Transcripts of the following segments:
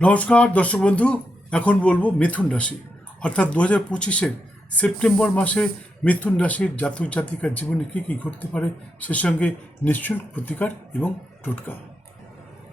নমস্কার, দর্শক বন্ধু। এখন বলব মিথুন রাশি। অর্থাৎ দু হাজার পঁচিশের সেপ্টেম্বর মাসে মিথুন রাশির জাতক জাতিকার জীবনে কী কী ঘটতে পারে, সে সঙ্গে নিশ্চুল প্রতিকার এবং টোটকা।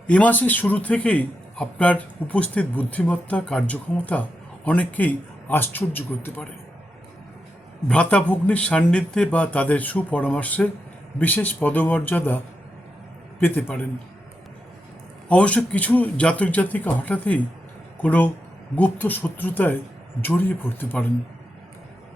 এ মাসের শুরু থেকেই আপনার উপস্থিত বুদ্ধিমত্তা, কার্যক্ষমতা অনেককেই আশ্চর্য করতে পারে। ভ্রাতা ভগ্নির সান্নিধ্যে বা তাদের সুপরামর্শে বিশেষ পদমর্যাদা পেতে পারেন। অবশ্য কিছু জাতক জাতিকা হঠাৎই কোনো গুপ্ত শত্রুতায় জড়িয়ে পড়তে পারেন।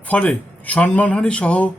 ফলে সম্মানহানি সহ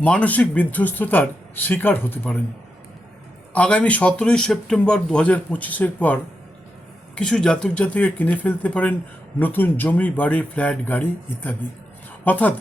মানসিক বিধ্বস্ততার শিকার হতে পারেন। আগামী সতেরোই সেপ্টেম্বর দু হাজার পঁচিশের পর কিছু জাতক জাতিকা কিনে ফেলতে পারেন নতুন জমি, বাড়ি, ফ্ল্যাট, গাড়ি ইত্যাদি। অর্থাৎ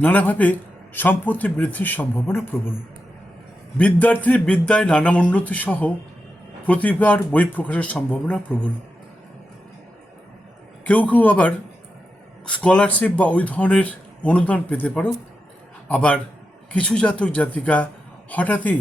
নানাভাবে সম্পত্তি বৃদ্ধির সম্ভাবনা প্রবল। বিদ্যার্থীর বিদ্যায় নানা উন্নতি সহ প্রতিভার বই প্রকাশের সম্ভাবনা প্রবল। কেউ কেউ আবার স্কলারশিপ বা ওই ধরনের অনুদান পেতে পারো। আবার কিছু জাতক জাতিকা হঠাৎই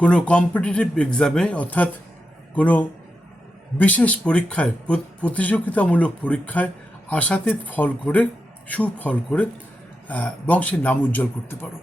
কোনো কম্পিটিটিভ এক্সামে অর্থাৎ কোনো বিশেষ পরীক্ষায় প্রতিযোগিতামূলক পরীক্ষায় আশাতীত ফল করে, সুফল করে বংশের নাম উজ্জ্বল করতে পারো।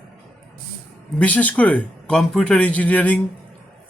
বিশেষ করে কম্পিউটার ইঞ্জিনিয়ারিং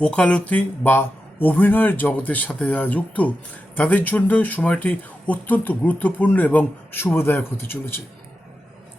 ওকালতি বা অভিনয়ের জগতের সাথে যারা যুক্ত, তাদের জন্য সময়টি অত্যন্ত গুরুত্বপূর্ণ এবং শুভদায়ক হতে চলেছে।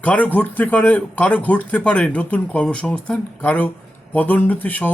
কারও ঘটতে পারে, কারও ঘটতে পারে নতুন কর্মসংস্থান, কারও পদোন্নতি সহ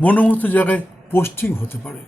মনোমতো জায়গায় পোস্টিং হতে পারে।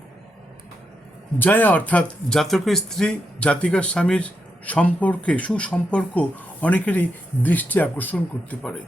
যায়া অর্থাৎ জাতকের স্ত্রী, জাতিকার স্বামীর সম্পর্কে সুসম্পর্ক অনেকেরই দৃষ্টি আকর্ষণ করতে পারে।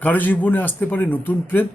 কারও জীবনে আসতে পারে নতুন প্রেম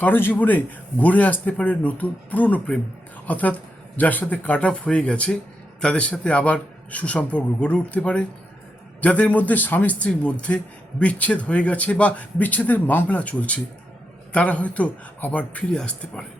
কারও জীবনে ঘুরে আসতে পারে নতুন পুরনো প্রেম। অর্থাৎ যার সাথে কাট অফ হয়ে গেছে, তাদের সাথে আবার সুসম্পর্ক গড়ে উঠতে পারে। যাদের মধ্যে স্বামী স্ত্রীর মধ্যে বিচ্ছেদ হয়ে গেছে বা বিচ্ছেদের মামলা চলছে, তারা হয়তো আবার ফিরে আসতে পারে।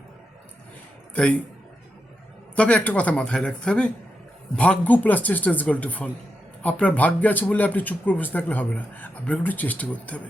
তাই তবে একটা কথা মাথায় রাখতে হবে, ভাগ্য প্লাস চেষ্টা ইজ টু ফল। আপনার ভাগ্যে আছে বলে আপনি চুপ করে বসে থাকলে হবে না। আপনাকে একটু চেষ্টা করতে হবে।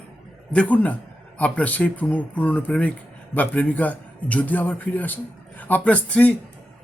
দেখুন না আপনার সেই পুরনো- প্রেমিক বা প্রেমিকা যদি আবার ফিরে আসে? আপনার স্ত্রী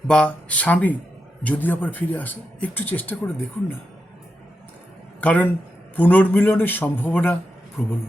বা স্বামী যদি আবার ফিরে আসে? একটু চেষ্টা করে দেখুন না। কারণ পুনর্মিলনের সম্ভাবনা প্রবল।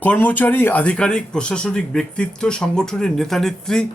কর্মচারী, আধিকারিক, প্রশাসনিক ব্যক্তিত্ব, সংগঠনের নেতানেত্রী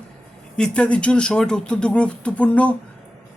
ইত্যাদির জন্য সময়টা অত্যন্ত গুরুত্বপূর্ণ।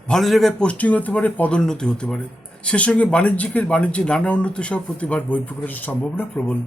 ভালো জায়গায় পোস্টিং হতে পারে, পদোন্নতি হতে পারে। সে সঙ্গে বাণিজ্যিকের বাণিজ্যে নানা উন্নতি সহ প্রতিভার বই প্রকাশের সম্ভাবনা প্রবল।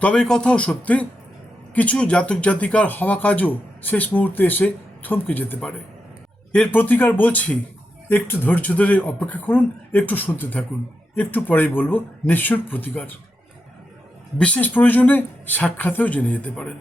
তবে কথাও সত্যি, কিছু জাতক জাতিকার হওয়া কাজও শেষ মুহূর্তে এসে থমকে যেতে পারে। এর প্রতিকার বলছি, একটু ধৈর্য ধরে অপেক্ষা করুন, একটু শুনতে থাকুন, একটু পরেই বলব নিশ্চুর প্রতিকার। বিশেষ প্রয়োজনে সাক্ষাতেও জেনে যেতে পারেন।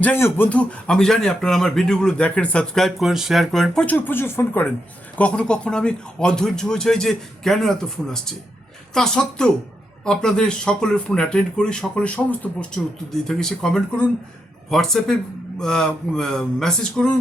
যাই হোক বন্ধু, আমি জানি আপনারা আমার ভিডিওগুলো দেখেন, সাবস্ক্রাইব করেন, শেয়ার করেন, প্রচুর প্রচুর ফোন করেন। কখনো কখনো আমি অধৈর্য হয়ে যাই যে কেন এত ফোন আসছে। তা সত্ত্বেও আপনাদের সকলের ফোন অ্যাটেন্ড করি, সকলের সমস্ত প্রশ্নের উত্তর দিয়ে থাকি সে কমেন্ট করুন হোয়াটসঅ্যাপে মেসেজ করুন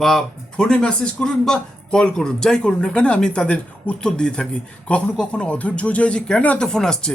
বা ফোনে মেসেজ করুন বা কল করুন, যাই করুন না কেন, আমি তাদের উত্তর দিয়ে থাকি। কখনো কখনো অধৈর্য হয়ে যায় যে, কেন এত ফোন আসছে?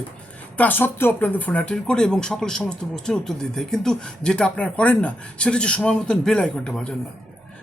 তা সত্ত্বেও আপনাদের ফোন অ্যাটেন্ড করে এবং সকলের সমস্ত প্রশ্নের উত্তর দিয়ে থাকি। কিন্তু যেটা আপনারা করেন না, সেটা হচ্ছে সময় মতন বেল আইকনটা বাজান না।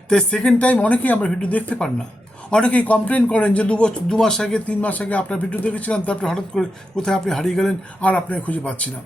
তাই সেকেন্ড টাইম অনেকেই আমরা ভিডিও দেখতে পান না। অনেকেই কমপ্লেন করেন যে দু বছর দু মাস আগে, তিন মাস আগে আপনার ভিডিও দেখেছিলাম, তারপরে হঠাৎ করে কোথায় আপনি হারিয়ে গেলেন আর আপনাকে খুঁজে পাচ্ছি না।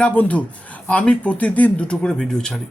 না বন্ধু, আমি প্রতিদিন দুটো করে ভিডিও ছাড়ি।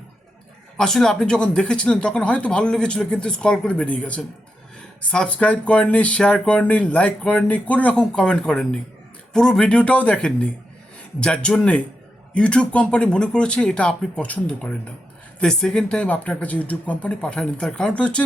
আসলে আপনি যখন দেখেছিলেন, তখন হয়তো ভালো লেগেছিল, কিন্তু স্কল করে বেরিয়ে গেছেন। সাবস্ক্রাইব করেননি শেয়ার করেননি লাইক করেননি, কোনো রকম কমেন্ট করেননি। পুরো ভিডিওটাও দেখেননি। যার জন্যে ইউটিউব কোম্পানি মনে করেছে এটা আপনি পছন্দ করেন না। তাই সেকেন্ড টাইম আপনার কাছে ইউটিউব কোম্পানি পাঠায়নি তার কারণটা হচ্ছে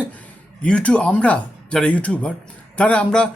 ইউটিউব আমরা যারা ইউটিউবার তারা আমরা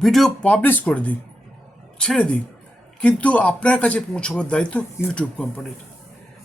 ভিডিও পাবলিশ করে দিই, ছেড়ে দিই। কিন্তু আপনার কাছে পৌঁছবার দায়িত্ব ইউটিউব কোম্পানির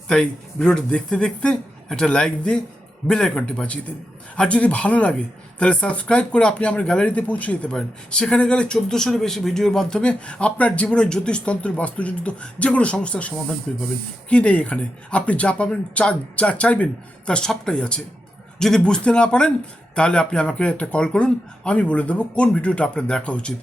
তাই ভিডিওটা দেখতে দেখতে একটা লাইক দিয়ে বেল আইকনটি বাঁচিয়ে দিন। আর যদি ভালো লাগে, তাহলে সাবস্ক্রাইব করে আপনি আমার গ্যালারিতে পৌঁছে যেতে পারেন। সেখানে গেলে চোদ্দোশোর বেশি ভিডিওর মাধ্যমে আপনার জীবনের জ্যোতিষতন্ত্র বাস্তুজনিত যে কোনো সমস্যার সমাধান করে পাবেন। কি নেই এখানে? আপনি যা পাবেন, চা- যা চাইবেন, তার সবটাই আছে। যদি বুঝতে না পারেন, তাহলে আপনি আমাকে একটা কল করুন, আমি বলে দেবো কোন ভিডিওটা আপনার দেখা উচিত।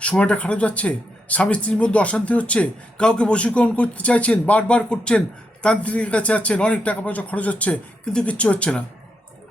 সময়টা খারাপ যাচ্ছে, স্বামী স্ত্রীর মধ্যে অশান্তি হচ্ছে, কাউকে বশীকরণ করতে চাইছেন, বারবার করছেন, তান্ত্রিকের কাছে যাচ্ছেন, অনেক টাকা পয়সা খরচ হচ্ছে, কিন্তু কিচ্ছু হচ্ছে না।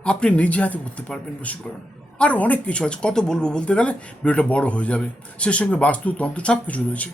আপনি নিজে হাতে করতে পারবেন বশীকরণ। আরও অনেক কিছু আছে, কত বলব বলতে গেলে, ভিডিওটা বড় হয়ে যাবে। সেই সঙ্গে বাস্তু, তন্ত্র সব কিছু রয়েছে।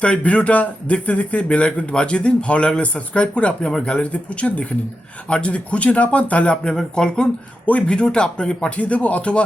তাই ভিডিওটা দেখতে দেখতে বেল আইকনটি বাজিয়ে দিন। ভালো লাগলে সাবস্ক্রাইব করে আপনি আমার গ্যালারিতে পৌঁছে দেখে নিন। আর যদি খুঁজে না পান, তাহলে আপনি আমাকে কল করুন। ওই ভিডিওটা আপনাকে পাঠিয়ে দেবো অথবা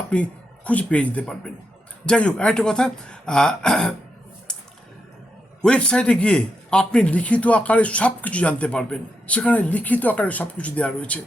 আপনি খুঁজে পেয়ে যেতে পারবেন। যাই হোক, আরেকটা কথা ওয়েবসাইটে গিয়ে আপনি লিখিত আকারে সব কিছু জানতে পারবেন। সেখানে লিখিত আকারে সব কিছু দেওয়া রয়েছে।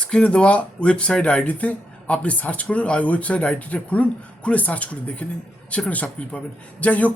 স্ক্রিনে দেওয়া ওয়েবসাইট আইডিতে আপনি সার্চ করুন। ওয়েবসাইট আইডিটা খুলুন। খুলে সার্চ করে দেখে নিন। সেখানে সব কিছু পাবেন। যাই হোক,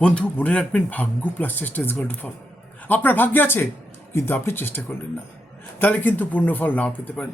বন্ধু, মনে রাখবেন ভাগ্য প্লাস চেষ্টা ইজ টু ফল। আপনার ভাগ্যে আছে, কিন্তু আপনি চেষ্টা করলেন না। তাহলে কিন্তু পূর্ণ ফল নাও পেতে পারেন।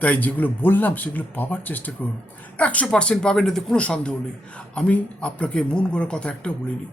তাই যেগুলো বললাম, সেগুলো পাওয়ার চেষ্টা করুন। একশো পার্সেন্ট পাবেন, এতে কোনো সন্দেহ নেই। আমি আপনাকে মন করার কথা একটাও বলিনি।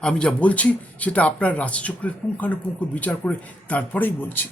আমি যা বলছি, সেটা আপনার রাশিচক্রের পুঙ্খানুপুঙ্খ বিচার করে তারপরেই বলছি।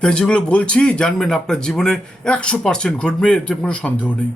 তাই যেগুলো বলছি, জানবেন আপনার জীবনে একশো পার্সেন্ট ঘটবে, এতে কোনো সন্দেহ নেই।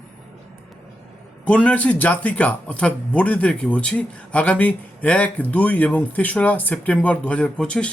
কন্যা রাশির জাতিকা, অর্থাৎ বোনেদেরকে বলছি, আগামী এক, দুই এবং তেসরা সেপ্টেম্বর দু হাজার পঁচিশ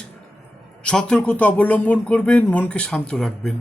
সতর্কতা অবলম্বন করবেন, মনকে শান্ত রাখবেন।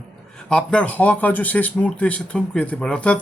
আপনার হওয়া কাজও শেষ মুহূর্তে এসে থমকে যেতে পারে, অর্থাৎ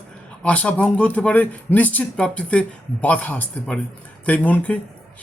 আশা ভঙ্গ হতে পারে, নিশ্চিত প্রাপ্তিতে বাধা আসতে পারে, তাই মনকে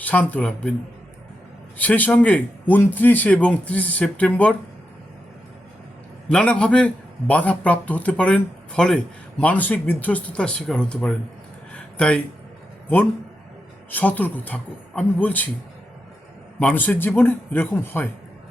শান্ত রাখবেন। সেই সঙ্গে উনত্রিশ এবং ত্রিশে সেপ্টেম্বর নানাভাবে বাধাপ্রাপ্ত হতে পারেন, ফলে মানসিক বিধ্বস্ততার শিকার হতে পারেন। তাই কোন সতর্ক থাকো। আমি বলছি, মানুষের জীবনে এরকম হয়,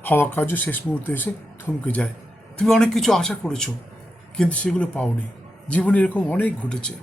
হওয়া কাজও শেষ মুহূর্তে এসে থমকে যায়। তুমি অনেক কিছু আশা করেছ, কিন্তু সেগুলো পাওনি। জীবনে এরকম অনেক ঘটেছে।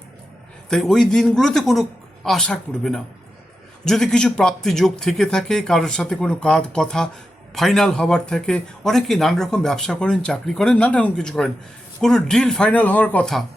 তাই ওই দিনগুলোতে কোনো আশা করবে না। যদি কিছু প্রাপ্তি যোগ থেকে থাকে, কারোর সাথে কোনো কাজ, কথা ফাইনাল হওয়ার থাকে, অনেকেই নানা রকম ব্যবসা করেন, চাকরি করেন নানা রকম কিছু করেন। কোনো ডিল ফাইনাল হওয়ার কথা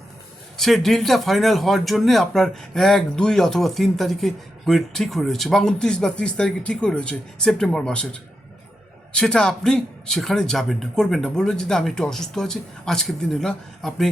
সেই ডিলটা ফাইনাল হওয়ার জন্যে আপনার এক দুই অথবা তিন তারিখে ঠিক হয়ে রয়েছে বা উনত্রিশ বা তিরিশ তারিখে ঠিক হয়ে রয়েছে সেপ্টেম্বর মাসের। সেটা আপনি সেখানে যাবেন না করবেন না। বলবেন যে না, আমি একটু অসুস্থ আছি আজকের দিনে না আপনি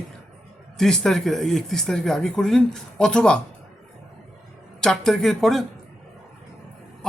তিরিশ তারিখে একত্রিশ তারিখের আগে করে নিন অথবা চার তারিখের পরে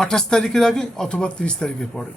আঠাশ তারিখের আগে অথবা তিরিশ তারিখের পরে।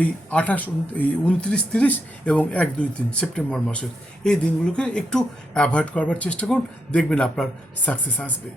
এই আঠাশ এই উনত্রিশ তিরিশ এবং এক দুই তিন সেপ্টেম্বর মাসের। এই দিনগুলোকে একটু অ্যাভয়েড করবার চেষ্টা করুন, দেখবেন আপনার সাকসেস আসবে।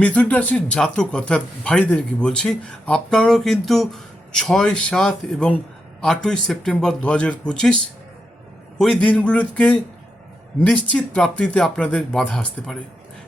মিথুন রাশির জাতক অর্থাৎ ভাইদেরকে বলছি, আপনারাও কিন্তু ছয়, সাত এবং আটই সেপ্টেম্বর দু হাজার পঁচিশ ওই দিনগুলোকে নিশ্চিত প্রাপ্তিতে আপনাদের বাধা আসতে পারে।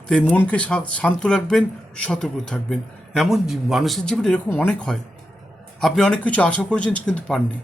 তাই মনকে শান্ত রাখবেন, সতর্ক থাকবেন। এমন মানুষের জীবনে এরকম অনেক হয়। আপনি অনেক কিছু আশা করেছেন কিন্তু পাননি।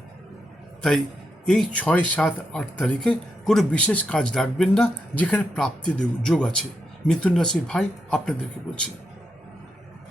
তাই এই ছয়, সাত, আট তারিখে কোনো বিশেষ কাজ রাখবেন না, যেখানে প্রাপ্তি যোগ আছে। মিথুন রাশির ভাই আপনাদেরকে বলছি।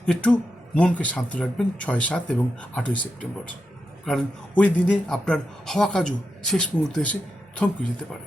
একটু মনকে শান্ত রাখবেন ছয়, সাত এবং আটই সেপ্টেম্বর। কারণ ওই দিনে আপনার হওয়া কাজও শেষ মুহূর্তে এসে থমকে যেতে পারে।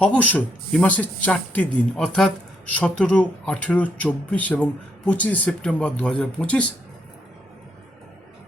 অবশ্য এ মাসের চারটি দিন, অর্থাৎ সতেরো, আঠেরো, চব্বিশ এবং পঁচিশে সেপ্টেম্বর দু হাজার পঁচিশ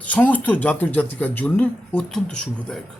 সমস্ত জাতক জাতিকার জন্য অত্যন্ত শুভদায়ক।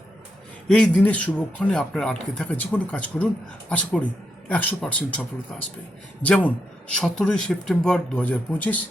এই দিনের শুভক্ষণে আপনার আটকে থাকা যে কোনো কাজ করুন, আশা করি একশো পার্সেন্ট সফলতা আসবে। যেমন সতেরোই সেপ্টেম্বর দু হাজার পঁচিশ,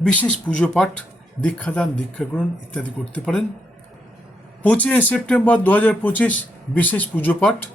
বিশেষ পুজো পাঠ, দীক্ষাদান, দীক্ষা গ্রহণ ইত্যাদি করতে পারেন। পঁচিশে সেপ্টেম্বর দু হাজার পঁচিশ, বিশেষ পুজো পাঠ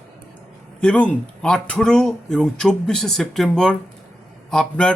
এবং আঠেরো এবং চব্বিশে সেপ্টেম্বর আপনার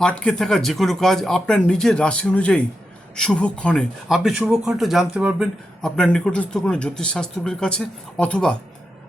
আটকে থাকা যে কোনো কাজ আপনার নিজের রাশি অনুযায়ী শুভক্ষণে। আপনি শুভক্ষণটা জানতে পারবেন আপনার নিকটস্থ কোনো জ্যোতিষশাস্ত্রকের কাছে, অথবা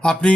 আপনি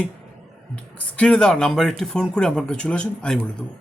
স্ক্রিনে দেওয়া নাম্বারে একটি ফোন করে আমার কাছে চলে আসুন, আমি বলে দেবো।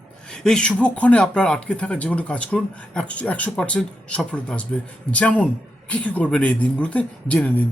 এই শুভক্ষণে আপনার আটকে থাকা যে কোনো কাজ করুন, একশো একশো পার্সেন্ট সফলতা আসবে। যেমন, কী কী করবেন এই দিনগুলোতে, জেনে নিন।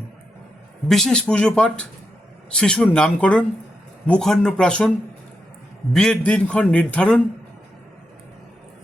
বিশেষ পুজো পাঠ, শিশুর নামকরণ মুখান্নপ্রাশন বিয়ের দিনক্ষণ নির্ধারণ,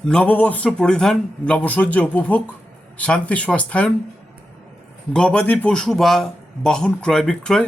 নববস্ত্র পরিধান, নবসজ্জা উপভোগ শান্তি স্বাস্থ্যায়ন, গবাদি পশু বা বাহন ক্রয় বিক্রয়,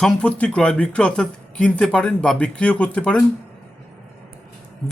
সম্পত্তি ক্রয় বিক্রয় অর্থাৎ কিনতে পারেন বা বিক্রিও করতে পারেন,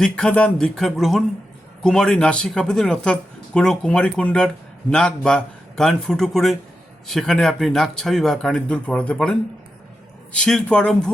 দীক্ষাদান দীক্ষা গ্রহণ কুমারী নাসিক আবেদন অর্থাৎ কোনো কুমারী কন্যার নাক বা কান ফুটো করে সেখানে আপনি নাক ছাবি বা কানের দুল পরাতে পারেন, শিল্প আরম্ভ,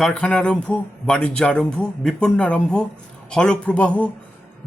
কারখানা আরম্ভ, বাণিজ্য আরম্ভ বিপন্ন আরম্ভ, হলপ্রবাহ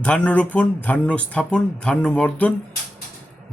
ধান্য রোপণ ধান্য স্থাপন ধান্য মর্দন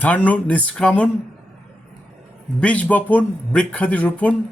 ধান্য নিষ্ক্রামণ বীজ বপন বৃক্ষাদি রোপণ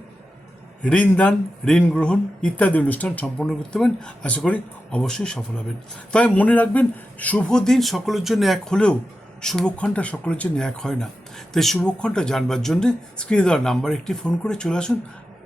ঋণ দান ঋণ গ্রহণ ইত্যাদি অনুষ্ঠান সম্পন্ন করতে পারেন। আশা করি অবশ্যই সফল হবেন। তবে মনে রাখবেন, শুভ দিন সকলের জন্য এক হলেও শুভক্ষণটা সকলের জন্য এক হয় না। তাই শুভক্ষণটা জানবার জন্য স্ক্রিনে দেওয়ার নাম্বার একটি ফোন করে চলে আসুন।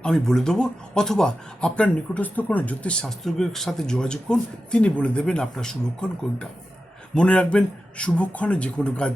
আমি বলে দেবো, অথবা আপনার নিকটস্থ কোনো জ্যোতিষ শাস্ত্রজ্ঞের সাথে যোগাযোগ করুন, তিনি বলে দেবেন আপনার শুভক্ষণ কোনটা। মনে রাখবেন, শুভক্ষণে যে কোনো কাজ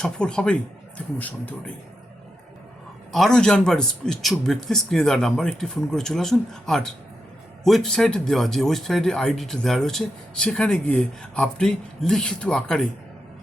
সফল হবেই এতে কোনো সন্দেহ নেই। আরও জানবার ইচ্ছুক ব্যক্তি স্ক্রিনে দেওয়ার নাম্বার, একটি ফোন করে চলে আসুন, আর ওয়েবসাইটে দেওয়া, যে ওয়েবসাইটে আইডিটা দেওয়া রয়েছে, সেখানে গিয়ে আপনি লিখিত আকারে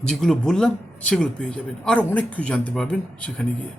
যেগুলো বললাম, সেগুলো পেয়ে যাবেন। আরও অনেক কিছু জানতে পারবেন সেখানে গিয়ে।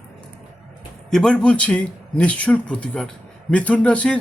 এবার বলছি নিশ্চুল্ক প্রতিকার। মিথুন রাশির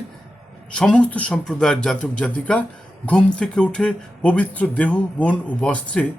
সমস্ত সম্প্রদায়ের জাতক জাতিকা ঘুম থেকে উঠে পবিত্র দেহ, মন ও বস্ত্রে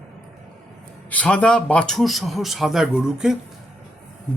সাদা বাছুর সহ সাদা গরুকে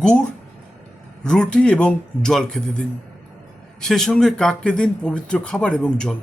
গুড়, রুটি এবং জল খেতে দিন। সেই সঙ্গে কাককে দিন পবিত্র খাবার এবং জল।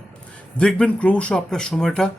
দেখবেন ক্রমশ আপনার সময়টা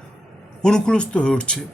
অনুকূলস্থ হয়ে উঠছে।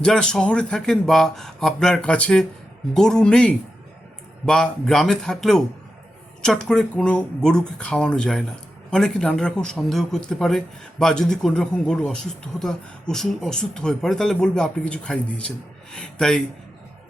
যারা শহরে থাকেন বা আপনার কাছে গরু নেই বা গ্রামে থাকলেও চট করে কোনো গরুকে খাওয়ানো যায় না। অনেকে নানা রকম সন্দেহ করতে পারে বা যদি কোনো রকম গরু অসুস্থ হতা অসু- অসুস্থ হয়ে পড়ে, তাহলে বলবে, আপনি কিছু খাইয়ে দিয়েছেন। তাই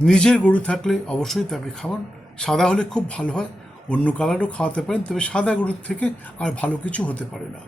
নিজের গরু থাকলে অবশ্যই তাকে খাওয়ান। সাদা হলে খুব ভালো হয়, অন্য কালারও খাওয়াতে পারেন, তবে সাদা গরুর থেকে আর ভালো কিছু হতে পারে না।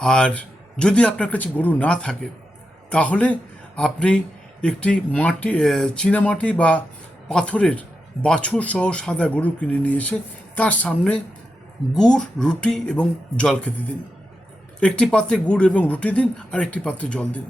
আর যদি আপনার কাছে গরু না থাকে, তাহলে আপনি একটি মাটি চীনামাটি বা পাথরের বাছুর সহ সাদা গরু কিনে নিয়ে এসে তার সামনে গুড়, রুটি এবং জল খেতে দিন। একটি পাত্রে গুড় এবং রুটি দিন, আর একটি পাত্রে জল দিন।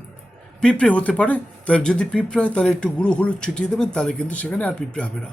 পিঁপড়ে হতে পারে তাহলে যদি পিঁপড়ে হয়, তাহলে একটু গুঁড়ো হলুদ ছিটিয়ে দেবেন, তাহলে কিন্তু সেখানে আর পিঁপড়ে হবে না।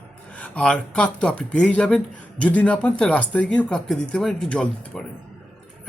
আর কাক তো আপনি পেয়েই যাবেন, যদি না পান, তাহলে রাস্তায় গিয়েও কাককে দিতে পারেন, একটু জল দিতে পারেন।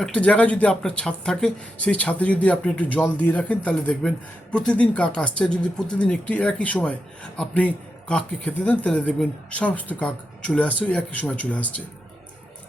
একটা জায়গায় যদি আপনার ছাদ থাকে, সেই ছাদে যদি আপনি একটু জল দিয়ে রাখেন, তাহলে দেখবেন প্রতিদিন কাক আসছে যদি প্রতিদিন একটি একই সময় আপনি কাককে খেতে দেন, তাহলে দেখবেন সমস্ত কাক চলে আসছে একই সময় চলে আসছে।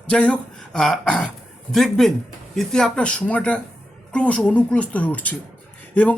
যাই হোক দেখবেন এতে আপনার সময়টা ক্রমশ অনুকূলস্থ হয়ে উঠছে এবং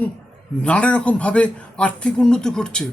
নানা রকমভাবে আর্থিক উন্নতি ঘটছে।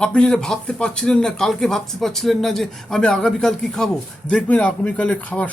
আপনি যেটা ভাবতে পারছিলেন না, কালকে ভাবতে পারছিলেন না যে আমি আগামীকাল কী খাব, দেখবেন আগামীকালে খাবার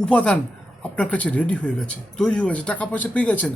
উপাদান আপনার কাছে রেডি হয়ে গেছে, তৈরি হয়ে গেছে, টাকা পয়সা পেয়ে গেছেন,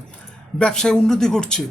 ব্যবসায় উন্নতি ঘটছে।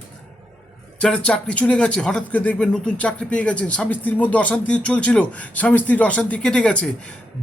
যারা চাকরি চলে গেছে, হঠাৎ করে দেখবেন নতুন চাকরি পেয়ে গেছেন। স্বামী স্ত্রীর মধ্যে অশান্তি চলছিল, স্বামী স্ত্রীর অশান্তি কেটে গেছে।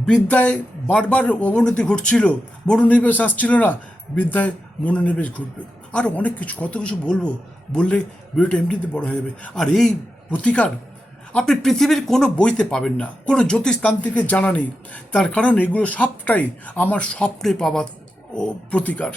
বিদ্যায় বারবার অবনতি ঘটছিল, মনোনিবেশ আসছিল না, বিদ্যায় মনোনিবেশ ঘটবে। আর অনেক কিছু, কত কিছু বলব, বললে ভিডিওটা এমনিতে বড় হয়ে যাবে। আর এই প্রতিকার আপনি পৃথিবীর কোনো বইতে পাবেন না, কোনো জ্যোতিষতান্ত্রিকের জানা নেই। তার কারণ এগুলো সবটাই আমার স্বপ্নে পাওয়া প্রতিকার।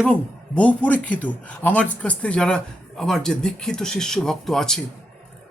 এবং বহু পরীক্ষিত, আমার কাছ থেকে যারা আমার যে দীক্ষিত শিষ্য ভক্ত আছে,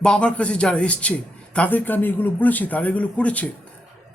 বা আমার কাছে যারা এসছে, তাদেরকে আমি এগুলো বলেছি, তারা এগুলো করেছে,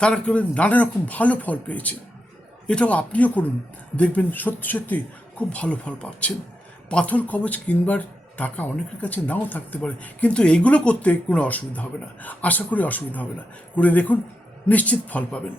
তারা কেউ নানা রকম ভালো ফল পেয়েছে। এটাও আপনিও করুন। দেখবেন সত্যি সত্যি খুব ভালো ফল পাচ্ছেন। পাথর কবচ কিনবার টাকা অনেকের কাছে নাও থাকতে পারে, কিন্তু এইগুলো করতে কোনো অসুবিধা হবে না। আশা করি অসুবিধা হবে না। করে দেখুন, নিশ্চিত ফল পাবেন।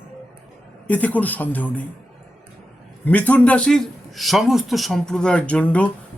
এতে কোনো সন্দেহ নেই। মিথুন রাশির সমস্ত সম্প্রদায়ের জন্য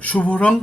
শুভ রং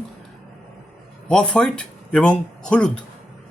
অফ হোয়াইট এবং হলুদ।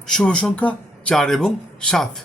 শুভ সংখ্যা চার এবং সাত।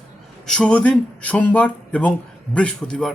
শুভ দিন সোমবার এবং বৃহস্পতিবার।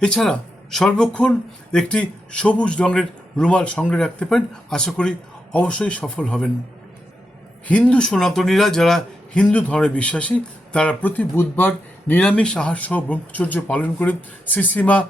এছাড়া সর্বক্ষণ একটি সবুজ রঙের রুমাল সঙ্গে রাখতে পারেন। আশা করি অবশ্যই সফল হবেন। হিন্দু সনাতনীরা যারা হিন্দু ধর্মে বিশ্বাসী, তারা প্রতি বুধবার নিরামিষ আহার সহ ব্রহ্মচর্য পালন করে শ্রীশ্রীমা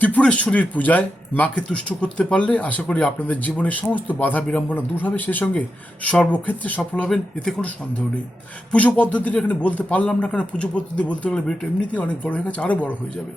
ত্রিপুরেশ্বরীর পূজায় মাকে তুষ্ট করতে পারলে আশা করি আপনাদের জীবনের সমস্ত বাধা বিড়ম্বনা দূর হবে। সে সঙ্গে সর্বক্ষেত্রে সফল হবেন, এতে কোনো সন্দেহ নেই। পুজো পদ্ধতিটা এখানে বলতে পারলাম না, কারণ পুজো পদ্ধতি বলতে গেলে ভিডিওটা এমনিতেই অনেক বড় হয়ে গেছে আরও বড় হয়ে যাবে।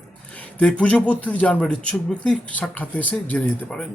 তো এই পুজো পদ্ধতি জানবার ইচ্ছুক ব্যক্তি সাক্ষাতে এসে জেনে যেতে পারেন।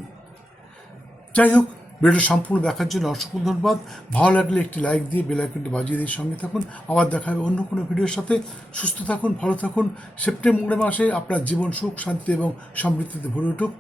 যাই হোক ভিডিওটা সম্পূর্ণ দেখার জন্য অসংখ্য ধন্যবাদ। ভালো লাগলে একটি লাইক দিয়ে বেলাইকনটি বাজিয়ে দিয়ে সঙ্গে থাকুন। আবার দেখা হবে অন্য কোনো ভিডিওর সাথে। সুস্থ থাকুন, ভালো থাকুন। সেপ্টেম্বর মাসে আপনার জীবন সুখ, শান্তি এবং সমৃদ্ধিতে ভরে উঠুক।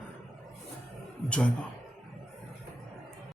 জয় মা।